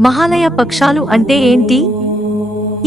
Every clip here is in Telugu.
మహాలయ పక్షాలు అంటే ఏంటి?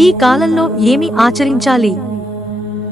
ఈ కాలంలో ఏమి ఆచరించాలి?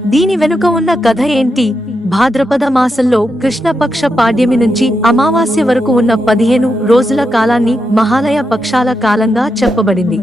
దీని వెనుక ఉన్న కథ ఏంటి? భాద్రపద మాసంలో కృష్ణపక్ష పాడ్యమి నుంచి అమావాస్య వరకు ఉన్న పదిహేను రోజుల కాలాన్ని మహాలయ పక్షాల కాలంగా చెప్పబడింది.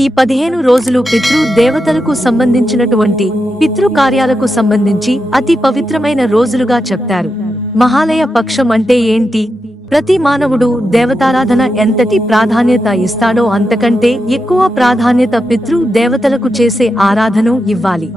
ఈ పదిహేను రోజులు పితృ దేవతలకు సంబంధించినటువంటి పితృ కార్యాలకు సంబంధించి అతి పవిత్రమైన రోజులుగా చెప్తారు. మహాలయ పక్షం అంటే ఏంటి? ప్రతి మానవుడు దేవతారాధన ఎంతటి ప్రాధాన్యత ఇస్తాడో అంతకంటే ఎక్కువ ప్రాధాన్యత పితృ దేవతలకు చేసే ఆరాధన ఇవ్వాలి.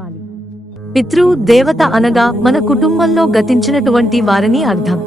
పితృ దేవత అనగా మన కుటుంబంలో గతించినటువంటి వారిని అర్థం.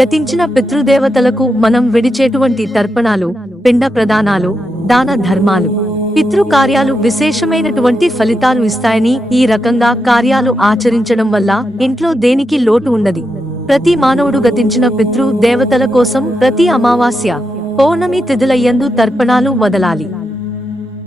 గతించిన పితృదేవతలకు మనం విడిచేటువంటి తర్పణాలు పిండ ప్రదానాలు దాన ధర్మాలు పితృ కార్యాలు విశేషమైనటువంటి ఫలితాలు ఇస్తాయని ఈ రకంగా కార్యాలు ఆచరించడం వల్ల ఇంట్లో దేనికి లోటు ఉండదు. ప్రతి మానవుడు గతించిన పితృ దేవతల కోసం ప్రతి అమావాస్య పౌర్ణమి తిథులయ్యందు తర్పణాలు వదలాలి.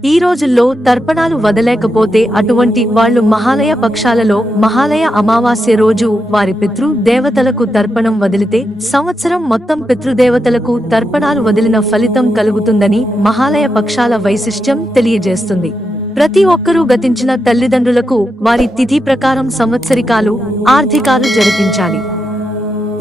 ఈ రోజుల్లో తర్పణాలు వదలేకపోతే అటువంటి వాళ్ళు మహాలయ పక్షాలలో మహాలయ అమావాస్య రోజు వారి పితృ దేవతలకు తర్పణం వదిలితే సంవత్సరం మొత్తం పితృదేవతలకు తర్పణాలు వదిలిన ఫలితం కలుగుతుందని మహాలయ పక్షాల వైశిష్ట్యం తెలియజేస్తుంది. ప్రతి ఒక్కరూ గతించిన తల్లిదండ్రులకు వారి తిథి ప్రకారం సంవత్సరికాలు ఆర్థికాలు జరిపించాలి.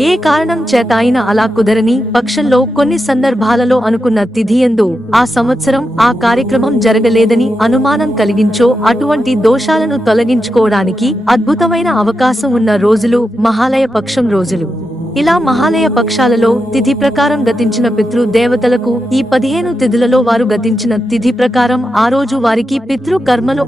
ఏ కారణం చేత అయినా అలా కుదరని పక్షంలో కొన్ని సందర్భాలలో అనుకున్న తిథియందు ఆ సంవత్సరం ఆ కార్యక్రమం జరగలేదని అనుమానం కలిగించో అటువంటి దోషాలను తొలగించుకోవడానికి అద్భుతమైన అవకాశం ఉన్న రోజులు మహాలయ పక్షం రోజులు. ఇలా మహాలయ పక్షాలలో తిథి ప్రకారం గతించిన పితృ దేవతలకు ఈ పదిహేను తిథులలో వారు గతించిన తిథి ప్రకారం ఆ రోజు వారికి పితృ కర్మలు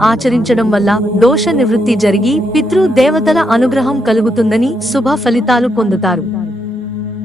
ఆచరించడం వల్ల దోష నివృత్తి జరిగి పితృ దేవతల అనుగ్రహం కలుగుతుందని శుభ ఫలితాలు పొందుతారు.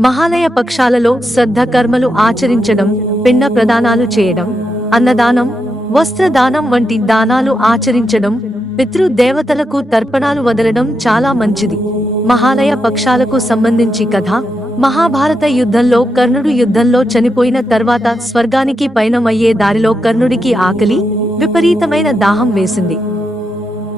మహాలయ పక్షాలలో శ్రద్ధ కర్మలు ఆచరించడం పిండ ప్రదానాలు చేయడం అన్నదానం వస్త్రదానం వంటి దానాలు ఆచరించడం పితృ దేవతలకు తర్పణాలు వదలడం చాలా మంచిది. మహాలయ పక్షాలకు సంబంధించి కథ మహాభారత యుద్ధంలో కర్ణుడు యుద్ధంలో చనిపోయిన తర్వాత స్వర్గానికి పయనమయ్యే దారిలో కర్ణుడికి ఆకలి విపరీతమైన దాహం వేసింది.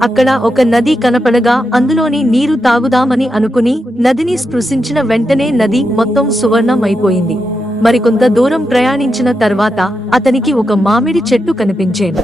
అక్కడ ఒక నది కనపడగా అందులోని నీరు తాగుదామని అనుకుని నదిని స్పృశించిన వెంటనే నది మొత్తం సువర్ణం అయిపోయింది మరికొంత దూరం ప్రయాణించిన తర్వాత అతనికి ఒక మామిడి చెట్టు కనిపించేది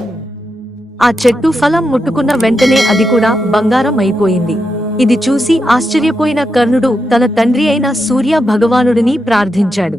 ఆ చెట్టు ఫలం ముట్టుకున్న వెంటనే అది కూడా బంగారం అయిపోయింది. ఇది చూసి ఆశ్చర్యపోయిన కర్ణుడు తన తండ్రి అయిన సూర్య భగవానుడిని ప్రార్థించాడు.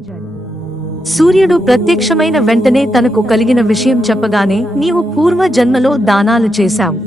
సూర్యుడు ప్రత్యక్షమైన వెంటనే తనకు కలిగిన విషయం చెప్పగానే నీవు పూర్వ జన్మలో దానాలు చేశావు.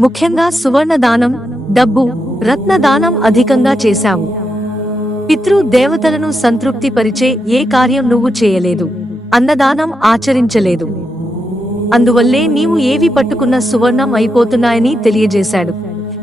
ముఖ్యంగా సువర్ణ దానం డబ్బు రత్న దానం అధికంగా చేశావు. పితృ దేవతలను సంతృప్తి పరిచే ఏ కార్యం నువ్వు చేయలేదు. అన్నదానం ఆచరించలేదు. అందువల్లే నీవు ఏవి పట్టుకున్న సువర్ణం అయిపోతున్నాయని తెలియజేశాడు.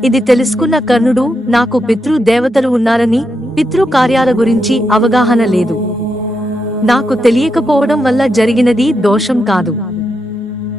ఇది తెలుసుకున్న కర్ణుడు నాకు పితృ దేవతలు ఉన్నారని పితృ కార్యాల గురించి అవగాహన లేదు. నాకు తెలియకపోవడం వల్ల జరిగినది దోషం కాదు.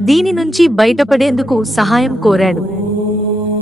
దీని నుంచి బయటపడేందుకు సహాయం కోరాడు.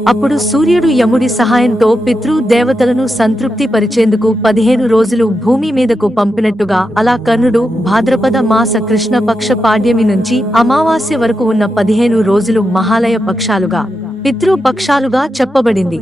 అప్పుడు సూర్యుడు యముడి సహాయంతో పితృ దేవతలను సంతృప్తి పరిచేందుకు పదిహేను రోజులు భూమి మీదకు పంపినట్టుగా అలా కర్ణుడు భాద్రపద మాస కృష్ణ పక్ష పాడ్యమి నుంచి అమావాస్య వరకు ఉన్న పదిహేను రోజులు మహాలయ పక్షాలుగా పితృ పక్షాలుగా చెప్పబడింది.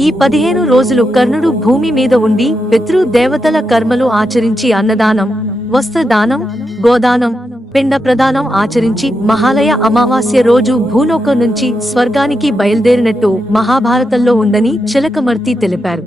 ఈ పదిహేను రోజులు కర్ణుడు భూమి మీద ఉండి పితృ దేవతల కర్మలు ఆచరించి అన్నదానం వస్త్రదానం గోదానం పిండ ప్రదానం ఆచరించి మహాలయ అమావాస్య రోజు భూలోకం నుంచి స్వర్గానికి బయలుదేరినట్టు మహాభారతంలో ఉందని చిలకమర్తి తెలిపారు.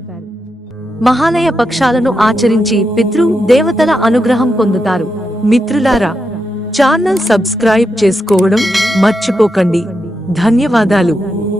మహాలయ పక్షాలను ఆచరించి పితృ దేవతల అనుగ్రహం పొందుతారు. మిత్రులారా ఛానల్ సబ్స్క్రైబ్ చేసుకోవడం మర్చిపోకండి. ధన్యవాదాలు.